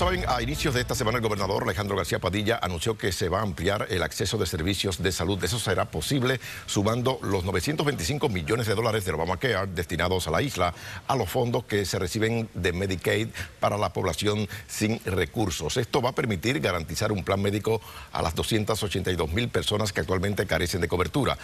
saben, a inicios de esta semana el gobernador Alejandro García Padilla anunció que se va a ampliar el acceso de servicios de salud. Eso será posible sumando los 925 millones de dólares del Obamacare destinados a la isla a los fondos que se reciben de Medicaid para la población sin recursos. Esto va a permitir garantizar un plan médico a las 282 mil personas que actualmente carecen de cobertura.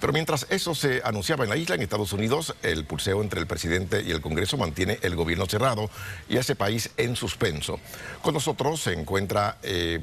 Pero mientras eso se anunciaba en la isla, en Estados Unidos, el pulseo entre el presidente y el Congreso mantiene el gobierno cerrado y ese país en suspenso. Con nosotros se encuentra eh,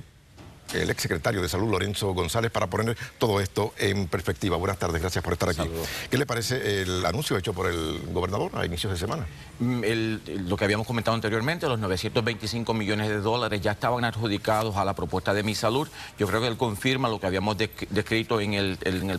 el exsecretario de Salud, Lorenzo González, para poner todo esto en perspectiva. Buenas tardes, gracias por estar aquí. ¿Qué le parece el anuncio hecho por el gobernador a inicios de semana? Mm, lo que habíamos comentado anteriormente, los 925 millones de dólares ya estaban adjudicados a la propuesta de Mi Salud. Yo creo que él confirma lo que habíamos descrito en el,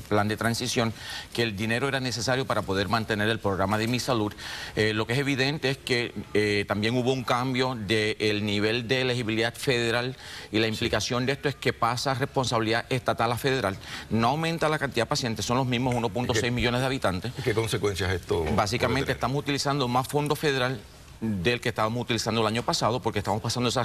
plan de transición, que el dinero era necesario para poder mantener el programa de Mi Salud. Eh, lo que es evidente es que eh, también hubo un cambio del nivel de elegibilidad federal y la implicación de es que pasa responsabilidad estatal a federal, no aumenta la cantidad de pacientes, son los mismos 1.6 millones de habitantes. ¿Qué consecuencias esto? Básicamente estamos utilizando más fondo federal del que estábamos utilizando el año pasado porque estamos pasando esa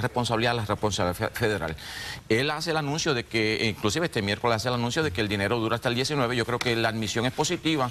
responsabilidad a la responsabilidad federal. Él hace el anuncio de que, inclusive este miércoles hace el anuncio de que el dinero dura hasta el 19, yo creo que la admisión es positiva,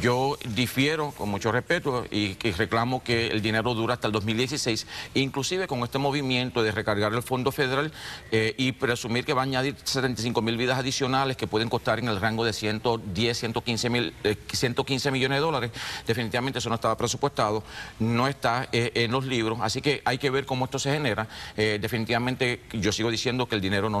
yo difiero con mucho respeto y, reclamo que el dinero dura hasta el 2016, inclusive con este movimiento de recargar el fondo federal eh, y presumir que va a añadir 75 mil vidas adicionales que pueden costar en el rango de 110, 115, mil, 115 eh, millones de dólares, definitivamente eso no estaba presupuestado, no está... Eh, en los libros, así que hay que ver cómo esto se genera. Eh, definitivamente yo sigo diciendo que el dinero no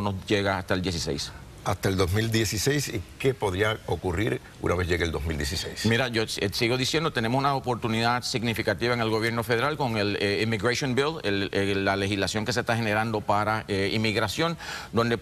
nos llega hasta el 16 hasta el 2016 y qué podría ocurrir una vez llegue el 2016? Mira, yo eh, sigo diciendo, tenemos una oportunidad significativa en el gobierno federal con el eh, Immigration Bill, la legislación que se está generando para eh, inmigración, donde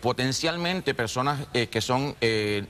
potencialmente personas que son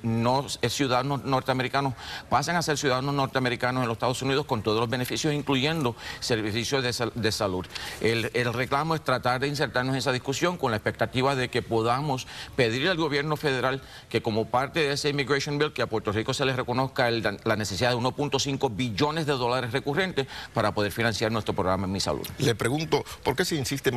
no ciudadanos norteamericanos pasan a ser ciudadanos norteamericanos en los Estados Unidos con todos los beneficios, incluyendo servicios de, de salud. El, el reclamo es tratar de insertarnos en esa discusión con la expectativa de que podamos pedir al gobierno gobierno federal que como parte de ese Immigration Bill que a Puerto Rico se le reconozca la necesidad de 1.5 billones de dólares recurrentes para poder financiar nuestro programa en Mi Salud. Le pregunto, ¿por qué se insiste en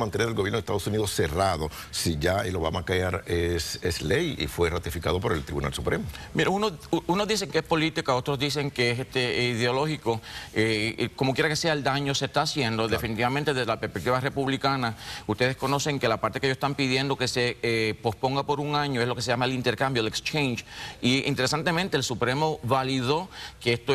mantener el gobierno de Estados Unidos cerrado si ya el Obamacare es, es ley y fue ratificado por el Tribunal Supremo? Mira, unos uno dicen que es política, otros dicen que es este, ideológico. Eh, como quiera que sea, el daño se está haciendo. Definitivamente desde la perspectiva republicana, ustedes conocen que la parte que ellos están pidiendo que se eh, posponga por un año lo que se llama el intercambio, el exchange. Y interesantemente el Supremo validó que esto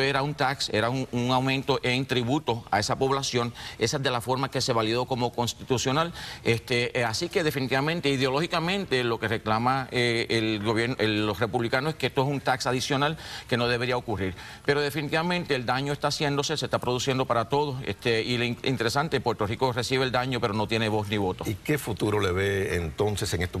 era un tax, era un, aumento en tributo a esa población. Esa es de la forma que se validó como constitucional. Este, eh, así que definitivamente, ideológicamente, lo que reclama eh, el gobierno, los republicanos es que esto es un tax adicional que no debería ocurrir. Pero definitivamente el daño está haciéndose, se está produciendo para todos. Este, y lo interesante, Puerto Rico recibe el daño, pero no tiene voz ni voto. ¿Y qué futuro le ve entonces en estos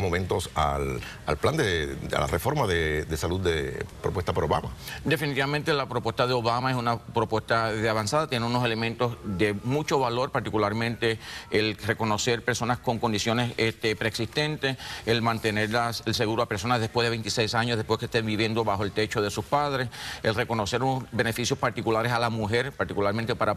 momentos al plan de, la reforma de, salud de, propuesta por Obama. Definitivamente la propuesta de Obama es una propuesta de avanzada, tiene unos elementos de mucho valor, particularmente el reconocer personas con condiciones este, preexistentes, el mantener el seguro a personas después de 26 años, después que estén viviendo bajo el techo de sus padres, el reconocer unos beneficios particulares a la mujer, particularmente para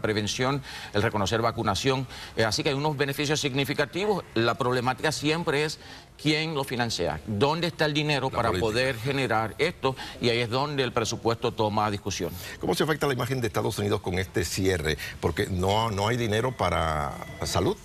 prevención, el reconocer vacunación. Eh, así que hay unos beneficios significativos. La problemática siempre es quién lo financia, dónde está el dinero para poder generar esto y ahí es donde el presupuesto toma discusión. ¿Cómo se afecta la imagen de Estados Unidos con este cierre? Porque no, no hay dinero para salud,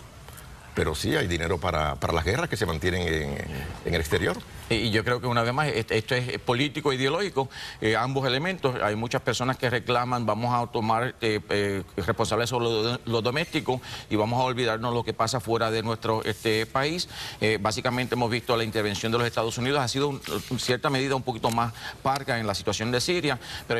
pero sí hay dinero para, para las guerras que se mantienen en, en el exterior. Y yo creo que una vez más, esto es político e ideológico, eh, ambos elementos. Hay muchas personas que reclaman, vamos a tomar eh, eh responsables sobre lo, doméstico y vamos a olvidarnos lo que pasa fuera de nuestro este, país. Eh, básicamente hemos visto la intervención de los Estados Unidos, ha sido en cierta medida un poquito más parca en la situación de Siria, pero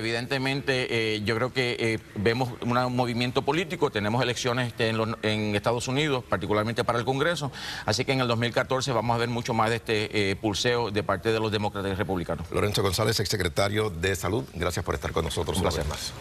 evidentemente yo creo que vemos un movimiento político, tenemos elecciones este, en, en Estados Unidos, particularmente para el Congreso, así que en el 2014 vamos a ver mucho más de este pulseo de parte de los demócratas y republicanos. Lorenzo González, exsecretario de Salud, gracias por estar con nosotros Un placer. más.